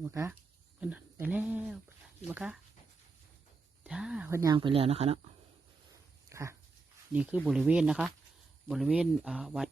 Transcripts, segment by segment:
นี่คะเห็นไหมคะเพิ่นไปแล้วเห็นไหมคะจ้าเพิ่นยางไปแล้วนะคะเนาะค่ะ นี่คือบริเวณนะคะ บริเวณวัด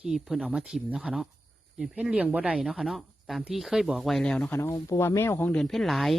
ที่เพิ่นเอามาถิ่มนะคะเนาะเดือนเพ่นเลี้ยงบ่ได้เนาะค่ะเนาะตามที่เคยบอกไว้แล้วนะคะเนาะเพราะว่าแมวของเดือนเพ่นหลาย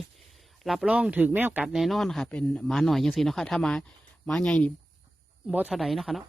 รับรองถึงแมวกัดแน่นอนค่ะ เป็นหมาหน่อยยังสิเนาะค่ะถ้ามาหมาใหญ่นี่บ่เท่าใดเนาะค่ะเนาะ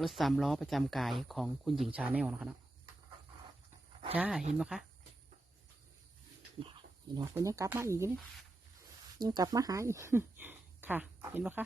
รถสามล้อประจำกายของคุณหญิงชาแนลนะคะเนาะจ้าเห็นไหมคะ เห็นไหมคุณยังกลับมาอีกนี่ยังกลับมาหาอีกค่ะ เห็นไหมคะ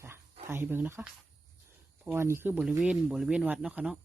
ค่ะถ่ายให้เบิ่งนะคะ เพราะว่านี่คือบริเวณบริเวณวัดเนาะค่ะเนาะ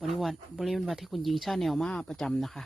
บริเวณบริเวณวัดที่คุณยิงชาแนวมาประจำนะคะ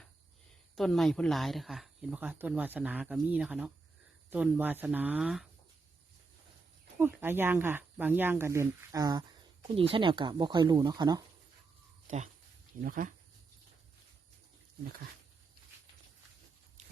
ต้นไม้พ้นหลายเลยค่ะ เห็นไหมคะต้นวาสนาก็มีนะคะเนาะต้นวาสนาหลายอย่างค่ะ บางอย่างก็เดือนอ่าคุณยิงชาแนวก็บ่ค่อยรูเนาะค่ะเนาะจ้ะเห็นไหมคะ นไหมคะ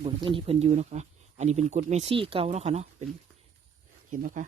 บริเวณที่เพิ่นอยู่นะคะ อันนี้เป็นกุดเมซี่เก่าเนาะค่ะเนาะเป็นเห็นไหมคะ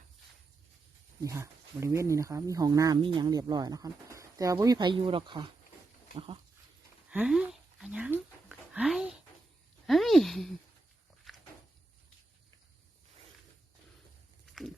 นี่ค่ะ บริเวณนี้นะคะ มีห้องน้ำมีหยังเรียบร้อยนะคะ แต่ว่าไม่มีใครอยู่หรอกค่ะนะคะฮ้ยอันยังเฮ้ยเฮ้ย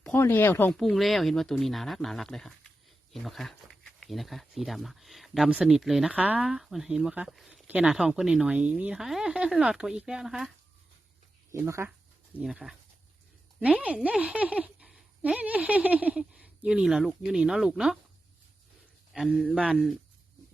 พ่อแล้วทองปุ้งแล้วเห็นว่าตัวนี้น่ารักน่ารักเลยค่ะ เห็นไหมคะ นนะคะ สีดำนะดำสนิทเลยนะคะมันเห็นไหมคะแค่หนาทองเพิ่นหน่อยๆนี่นะคะหลอดเข้าอีกแล้วนะคะ เห็นไหมคะนี่นะคะแน่แน่แน่แน่อยู่นี่ล่ะลูกอยู่นี่เนาะลูกเนาะอันบ้าน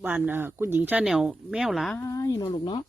บ้านเอ่อคุณหญิงชาแนลแมวหลายเนาะลูกเนาะ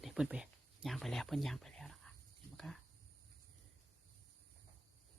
เดี๋ยวเพิ่นไปย่างไปแล้วเพิ่นย่างไปแล้วนะคะเห็นไหมคะ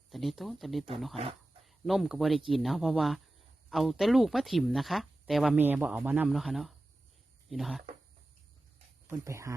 แต่เด็ดโตแต่เด็ดโตเนาะค่ะเนาะนมก็บ่ได้กินเนาะเพราะว่า เอาแต่ลูกมาถิ่มนะคะ แต่ว่าแม่บ่เอามานำเนาะค่ะเนาะนี่นะคะเพิ่นไปหา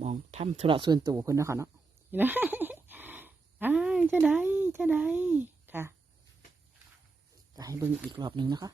มองทำธุระส่วนตัวเพิ่นเนาะค่ะเนาะนี่นะอ้ายจะได้จะได้ค่ะจะให้เบิ่งอีกรอบหนึ่งนะคะ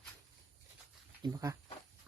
เห็นปะคะ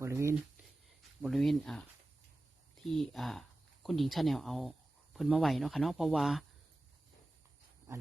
บริเวณบริเวณอ่าที่อ่าคุณหญิงชาแนลเอาเพิ่นมาไหวเนาะค่ะเนาะเพราะว่าอัน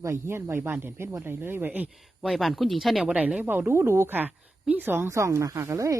ไหวเฮียนไหวบานเด่นเพชรวันใดเลยไหวเอ้ยไหวบานคุณหญิงชาแนลวันใดเลยเบาดูดูค่ะ มีสองซ่องนะคะก็เลย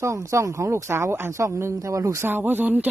ซ่องซ่องของลูกสาวอันซ่องหนึ่งแต่ว่าลูกสาวว่าสนใจ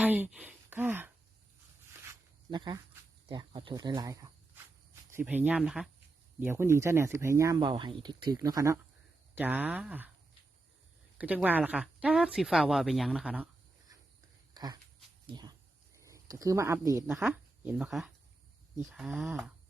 ค่ะนะคะจะขอโทษหลายๆค่ะ สิพยายามนะคะ เดี๋ยวคุณหญิงชาแนลสิพยายามเบาให้ถึกๆเนาะค่ะเนาะจ้าก็จังว่าล่ะค่ะจ้าสีฟ้าว่าเป็นยังนะคะเนาะค่ะนี่ค่ะก็คือมาอัปเดตนะคะ เห็นปะคะนี่ค่ะ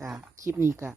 ก็คลิปนี้ก็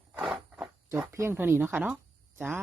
จบเพียงเท่านี้เนาะค่ะเนาะจ้า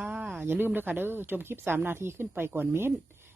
อย่าลืมด้วยค่ะเด้อชมคลิปสามนาทีขึ้นไปก่อนเม้น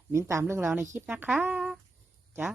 เม้นตามเรื่องราวในคลิปนะคะจ้า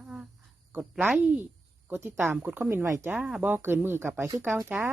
กดไลค์กดติดตามกดคอมเมนต์ไว้จ้าบ่เกินมือกลับไปคือเก่าจ้า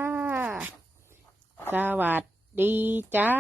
สวัสดีจ้า